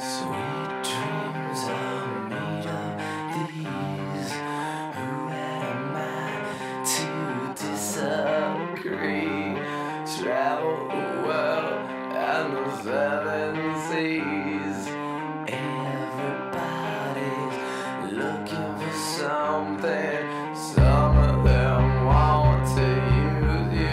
Sweet.